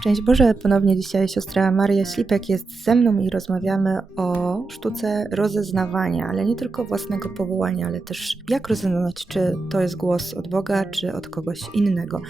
Szczęść Boże, ponownie dzisiaj siostra Maria Ślipek jest ze mną i rozmawiamy o sztuce rozeznawania, ale nie tylko własnego powołania, ale też jak rozeznać, czy to jest głos od Boga, czy od kogoś innego.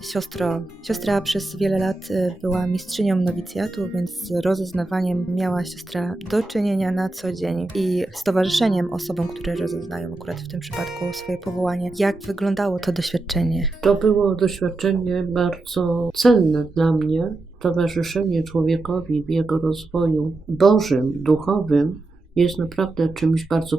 Siostro, siostra przez wiele lat y, była mistrzynią nowicjatu, więc z rozeznawaniem miała siostra do czynienia na co dzień i z towarzyszeniem osobom, które rozeznają akurat w tym przypadku swoje powołanie. Jak wyglądało to doświadczenie? To było doświadczenie bardzo cenne dla mnie. Towarzyszenie człowiekowi w jego rozwoju bożym, duchowym jest naprawdę czymś bardzo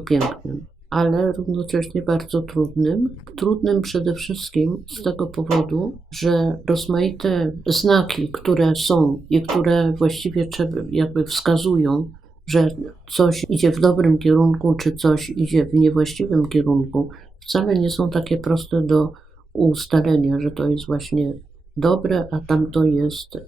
pięknym, ale równocześnie bardzo trudnym. Trudnym przede wszystkim z tego powodu, że rozmaite znaki, które są i które właściwie jakby wskazują, że coś idzie w dobrym kierunku, czy coś idzie w niewłaściwym kierunku, wcale nie są takie proste do ustalenia, że to jest właśnie dobre, a tamto jest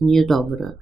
niedobre.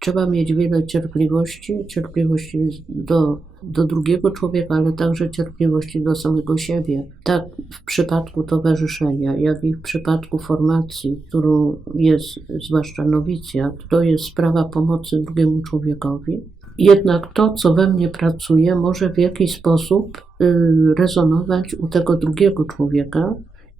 Trzeba mieć wiele cierpliwości, cierpliwości do, do drugiego człowieka, ale także cierpliwości do samego siebie. Tak w przypadku towarzyszenia, jak i w przypadku formacji, którą jest zwłaszcza nowicjat, to jest sprawa pomocy drugiemu człowiekowi. Jednak to, co we mnie pracuje, może w jakiś sposób y, rezonować u tego drugiego człowieka,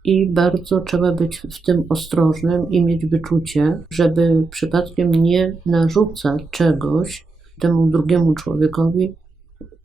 i bardzo trzeba być w tym ostrożnym i mieć wyczucie, żeby przypadkiem nie narzucać czegoś temu drugiemu człowiekowi,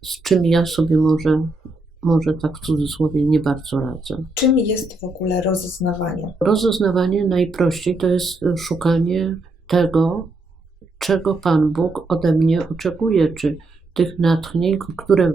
z czym ja sobie może, może tak w cudzysłowie nie bardzo radzę. Czym jest w ogóle rozeznawanie? Rozeznawanie najprościej to jest szukanie tego, czego Pan Bóg ode mnie oczekuje, czy tych natchnień, które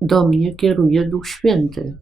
do mnie kieruje Duch Święty.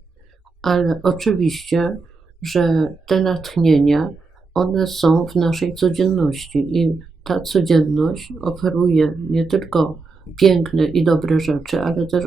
Ale oczywiście że te natchnienia, one są w naszej codzienności i ta codzienność oferuje nie tylko piękne i dobre rzeczy, ale też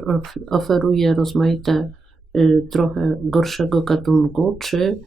oferuje rozmaite y, trochę gorszego gatunku, czy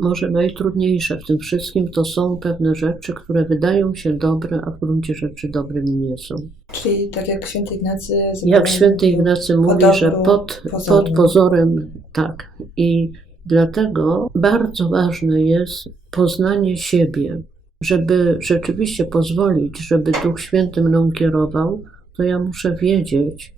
może najtrudniejsze w tym wszystkim to są pewne rzeczy, które wydają się dobre, a w gruncie rzeczy dobrymi nie są. Czyli tak jak święty Ignacy... Jak święty Ignacy mówi, że pod, pod pozorem, tak. I Dlatego bardzo ważne jest poznanie siebie. Żeby rzeczywiście pozwolić, żeby Duch Święty mną kierował, to ja muszę wiedzieć,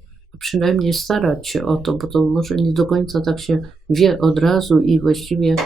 przynajmniej starać się o to, bo to może nie do końca tak się wie od razu i właściwie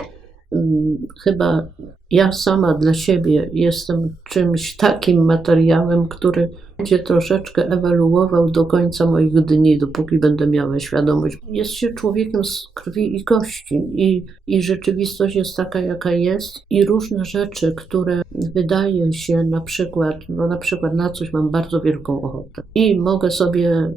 chyba ja sama dla siebie jestem czymś takim materiałem, który będzie troszeczkę ewaluował do końca moich dni, dopóki będę miała świadomość. Jest się człowiekiem z krwi i kości i, i rzeczywistość jest taka, jaka jest i różne rzeczy, które wydaje się na przykład, no na przykład na coś mam bardzo wielką ochotę i mogę sobie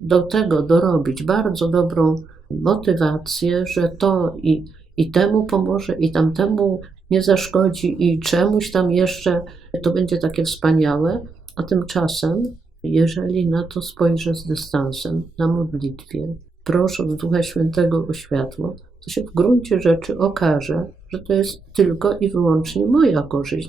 do tego dorobić bardzo dobrą motywację, że to i i temu pomoże, i tamtemu nie zaszkodzi, i czemuś tam jeszcze to będzie takie wspaniałe. A tymczasem, jeżeli na to spojrzę z dystansem, na modlitwie, prosząc Ducha Świętego o światło, to się w gruncie rzeczy okaże, że to jest tylko i wyłącznie moja korzyść,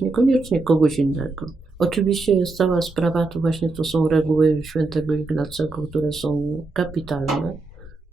niekoniecznie kogoś innego. Oczywiście jest cała sprawa, to właśnie to są reguły świętego Ignacego, które są kapitalne,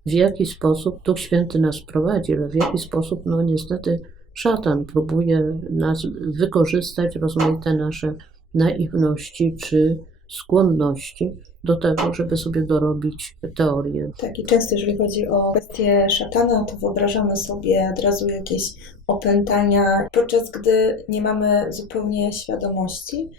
w jaki sposób Duch Święty nas prowadzi, ale w jaki sposób, no niestety, szatan próbuje nas wykorzystać, rozmaite nasze naiwności czy skłonności do tego, żeby sobie dorobić teorię. Tak, i często, jeżeli chodzi o kwestię szatana, to wyobrażamy sobie od razu jakieś opętania, podczas gdy nie mamy zupełnie świadomości,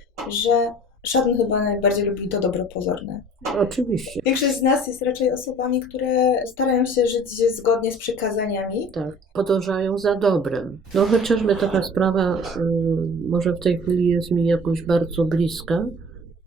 że Szatan chyba najbardziej lubi to dobro pozorne. Oczywiście. Większość z nas jest raczej osobami, które starają się żyć zgodnie z przykazaniami. Tak, podążają za dobrem. No chociażby taka sprawa, y, może w tej chwili jest mi jakoś bardzo bliska,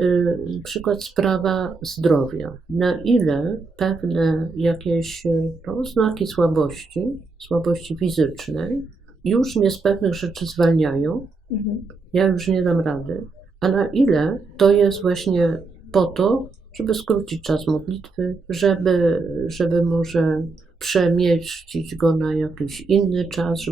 y, przykład sprawa zdrowia. Na ile pewne jakieś no, znaki słabości, słabości fizycznej, już mnie z pewnych rzeczy zwalniają, mhm. ja już nie dam rady a na ile to jest właśnie po to, żeby skrócić czas modlitwy, żeby, żeby może przemieścić go na jakiś inny czas, że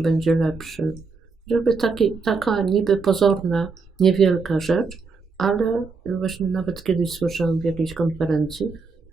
będzie lepszy. Żeby taki, taka niby pozorna, niewielka rzecz, ale właśnie nawet kiedyś słyszałam w jakiejś konferencji,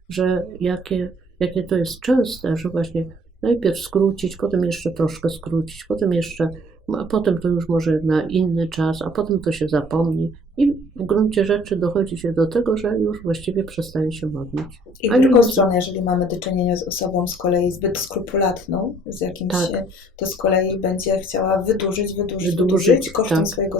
że jakie, jakie to jest częste, że właśnie najpierw skrócić, potem jeszcze troszkę skrócić, potem jeszcze a potem to już może na inny czas, a potem to się zapomni i w gruncie rzeczy dochodzi się do tego, że już właściwie przestaje się modlić. I w drugą stronę, jeżeli mamy do czynienia z osobą z kolei zbyt skrupulatną, z jakimś, Tak. to z kolei będzie chciała wydłużyć, wydłużyć, Wydłużyć, wydłużyć kosztem tak. swojego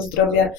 zdrowia.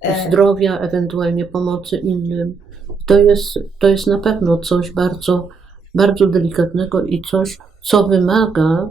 E. Zdrowia, ewentualnie pomocy innym. To jest, to jest na pewno coś bardzo, bardzo delikatnego i coś, co wymaga.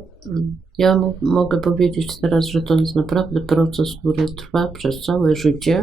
Ja mogę powiedzieć teraz, że to jest naprawdę proces, który trwa przez całe życie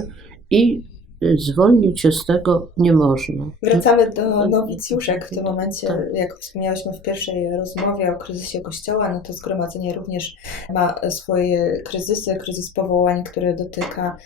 i y, zwolnić się z tego nie można. Wracamy do nowicjuszek w tym momencie, Tak. jak wspomniałyśmy w pierwszej rozmowie o kryzysie Kościoła, no to zgromadzenie również ma swoje kryzysy, kryzys powołań, który dotyka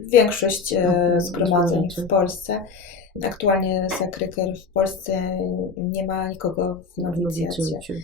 większość e, Mhm, zgromadzeń w. Polsce. Aktualnie Sakryker w Polsce nie ma nikogo w nowicjacie. Nowicjacie.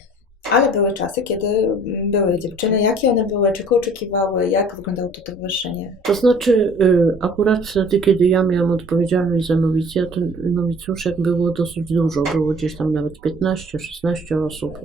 Ale były czasy, kiedy były dziewczyny. Jakie one były, czego oczekiwały, jak wyglądało to towarzyszenie? To znaczy, y, akurat wtedy, kiedy ja miałam odpowiedzialność za nowicjat, nowicjuszek było dosyć dużo. Było gdzieś tam nawet 15-16 osób y,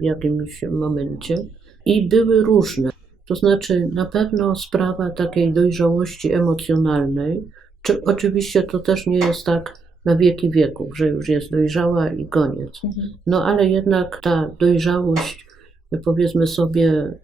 w jakimś momencie i były różne. To znaczy, na pewno sprawa takiej dojrzałości emocjonalnej, czy oczywiście to też nie jest tak na wieki wieków, że już jest dojrzała i koniec. No ale jednak ta dojrzałość, powiedzmy sobie,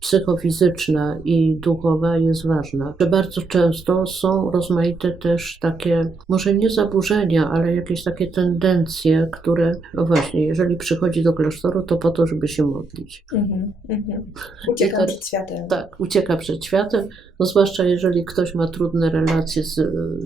psychofizyczna i duchowa jest ważna. Że bardzo często są rozmaite też takie, może nie zaburzenia, ale jakieś takie tendencje, które, no właśnie, jeżeli przychodzi do klasztoru, to po to, żeby się modlić. Mhm, mhm. To- przed światem. Tak, ucieka przed światem, no zwłaszcza jeżeli ktoś ma trudne relacje z,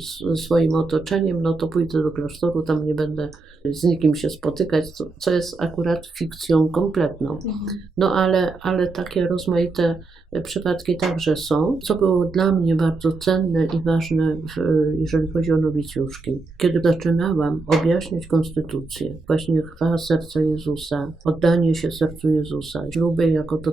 z swoim otoczeniem, no to pójdę do klasztoru, tam nie będę z nikim się spotykać, co, co jest akurat fikcją kompletną. Mhm. No ale, ale takie rozmaite przypadki także są, co było dla mnie bardzo cenne i ważne, w, jeżeli chodzi o nowicjuszki. Kiedy zaczynałam objaśniać konstytucję, właśnie chwała serca Jezusa, oddanie się sercu Jezusa, śluby jako to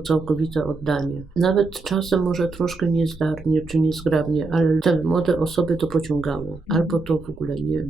całkowite oddanie. Nawet czasem może troszkę niezdarnie czy niezgrabnie, ale te młode osoby to pociągało, albo to w ogóle nie,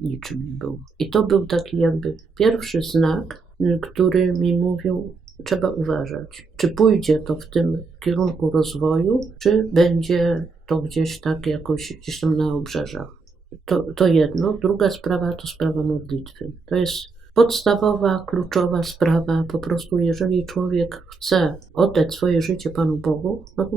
niczym nie było. I to był taki jakby pierwszy znak, który mi mówił, trzeba uważać, czy pójdzie to w tym kierunku rozwoju, czy będzie to gdzieś tak jakoś gdzieś tam na obrzeżach. To, to jedno. Druga sprawa to sprawa modlitwy. To jest podstawowa, kluczowa sprawa. Po prostu, jeżeli człowiek chce oddać swoje życie Panu Bogu, no to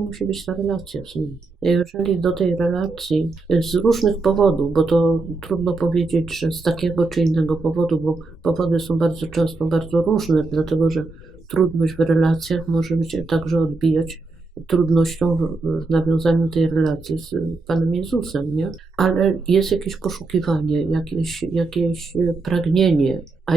musi być ta relacja z Nim. Jeżeli do tej relacji z różnych powodów, bo to trudno powiedzieć, że z takiego czy innego powodu, bo powody są bardzo często bardzo różne, dlatego że trudność w relacjach może być także odbijać trudnością w, nawiązaniu tej relacji z Panem Jezusem, nie? Ale jest jakieś poszukiwanie, jakieś, jakieś pragnienie, a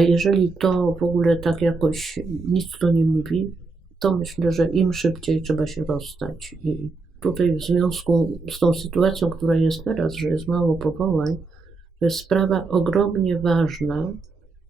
jeżeli to w ogóle tak jakoś nic to nie mówi, to myślę, że im szybciej trzeba się rozstać. I tutaj w związku z tą sytuacją, która jest teraz, że jest mało powołań, to jest sprawa ogromnie ważna,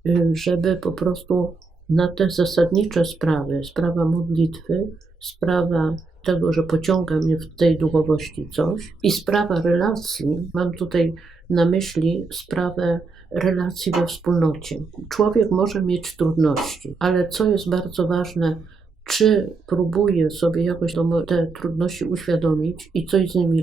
y, żeby po prostu na te zasadnicze sprawy, sprawa modlitwy, sprawa tego, że pociąga mnie w tej duchowości coś. I sprawa relacji, mam tutaj na myśli sprawę relacji we wspólnocie. Człowiek może mieć trudności, ale co jest bardzo ważne, czy próbuje sobie jakoś te trudności uświadomić i coś z nimi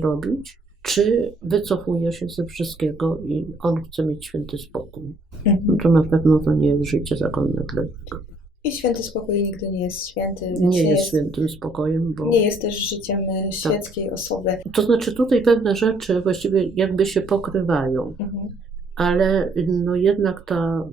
robić, czy wycofuje się ze wszystkiego i on chce mieć święty spokój. No Mhm. to na pewno to nie jest życie zakonne dla niego. I święty spokój nigdy nie jest święty. Nie jest świętym spokojem, bo... nie jest też życiem e, świeckiej osoby. To znaczy tutaj pewne rzeczy właściwie jakby się pokrywają, Mhm. ale no jednak ta,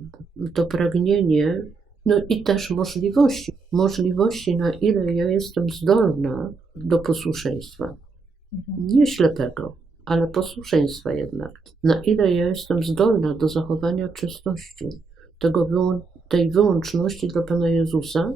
to pragnienie, no i też możliwości. Możliwości, na ile ja jestem zdolna do posłuszeństwa. Mhm. Nie ślepego, ale posłuszeństwa jednak. Na ile ja jestem zdolna do zachowania czystości, tego wyłą- tej wyłączności dla Pana Jezusa,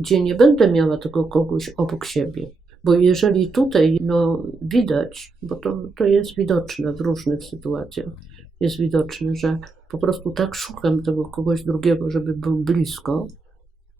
gdzie nie będę miała tego kogoś obok siebie. Bo jeżeli tutaj no, widać, bo to, to jest widoczne w różnych sytuacjach, jest widoczne, że po prostu tak szukam tego kogoś drugiego, żeby był blisko,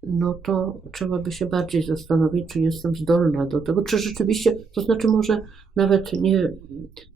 no to trzeba by się bardziej zastanowić, czy jestem zdolna do tego, czy rzeczywiście, to znaczy może nawet nie,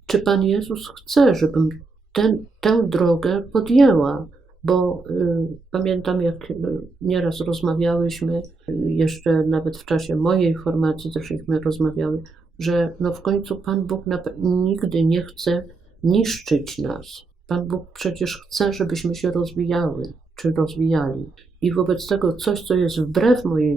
czy Pan Jezus chce, żebym ten, tę drogę podjęła, bo y, pamiętam, jak y, nieraz rozmawiałyśmy, y, jeszcze nawet w czasie mojej formacji zeszliśmy rozmawiały, że no w końcu Pan Bóg nigdy nie chce niszczyć nas. Pan Bóg przecież chce, żebyśmy się rozwijały, czy rozwijali. I wobec tego coś, co jest wbrew mojej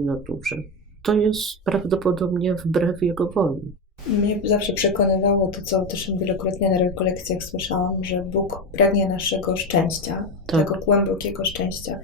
naturze, to jest prawdopodobnie wbrew Jego woli. Mnie zawsze przekonywało to, co też wielokrotnie na rekolekcjach słyszałam, że Bóg pragnie naszego szczęścia, Tak. tego głębokiego szczęścia.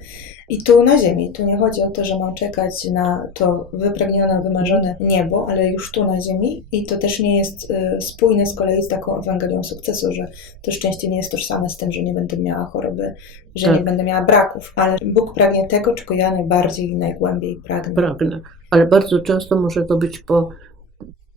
I tu na ziemi, tu nie chodzi o to, że mam czekać na to wypragnione, wymarzone niebo, ale już tu na ziemi. I to też nie jest y, spójne z kolei z taką Ewangelią sukcesu, że to szczęście nie jest tożsame z tym, że nie będę miała choroby, że Tak. nie będę miała braków, ale Bóg pragnie tego, czego ja najbardziej i najgłębiej pragnę. pragnę. Ale bardzo często może to być po,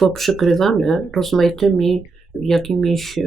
poprzykrywane rozmaitymi jakimiś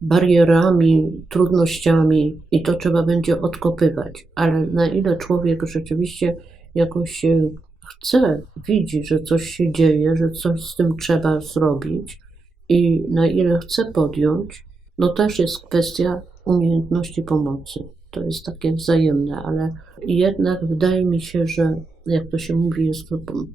barierami, trudnościami i to trzeba będzie odkopywać. Ale na ile człowiek rzeczywiście jakoś e, chce, widzi, że coś się dzieje, że coś z tym trzeba zrobić i na ile chce podjąć, no też jest kwestia umiejętności pomocy. To jest takie wzajemne, ale jednak wydaje mi się, że jak to się mówi, jest to po-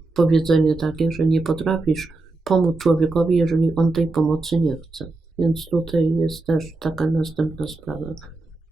powiedzenie takie, że nie potrafisz pomóc człowiekowi, jeżeli on tej pomocy nie chce. Więc tutaj jest też taka następna sprawa,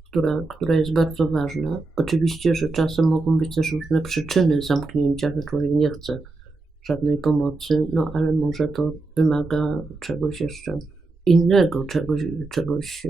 która, która jest bardzo ważna. Oczywiście, że czasem mogą być też różne przyczyny zamknięcia, że człowiek nie chce żadnej pomocy, no ale może to wymaga czegoś jeszcze innego, czegoś, czegoś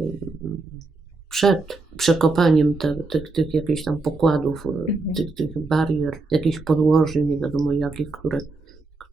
przed przekopaniem te, tych, tych jakichś tam pokładów, Mhm. tych, tych barier, jakichś podłoży, nie wiadomo jakich, które,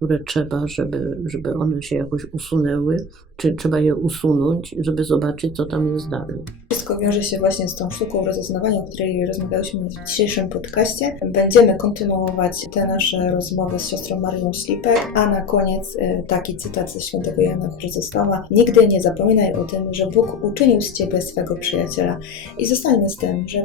które trzeba, żeby, żeby one się jakoś usunęły, czy trzeba je usunąć, żeby zobaczyć, co tam jest dalej. Wszystko wiąże się właśnie z tą sztuką rozeznawania, o której rozmawiałyśmy w dzisiejszym podcaście. Będziemy kontynuować te nasze rozmowy z siostrą Marią Ślipek, a na koniec y, taki cytat ze świętego Jana Chryzostowa. Nigdy nie zapominaj o tym, że Bóg uczynił z Ciebie swego przyjaciela. I zostańmy z tym, że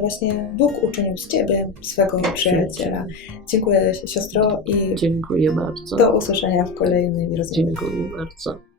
właśnie Bóg uczynił z Ciebie swego przyjaciela. Dziękuję siostro i Dziękuję bardzo. do usłyszenia w kolejnej rozmowie. Dziękuję bardzo.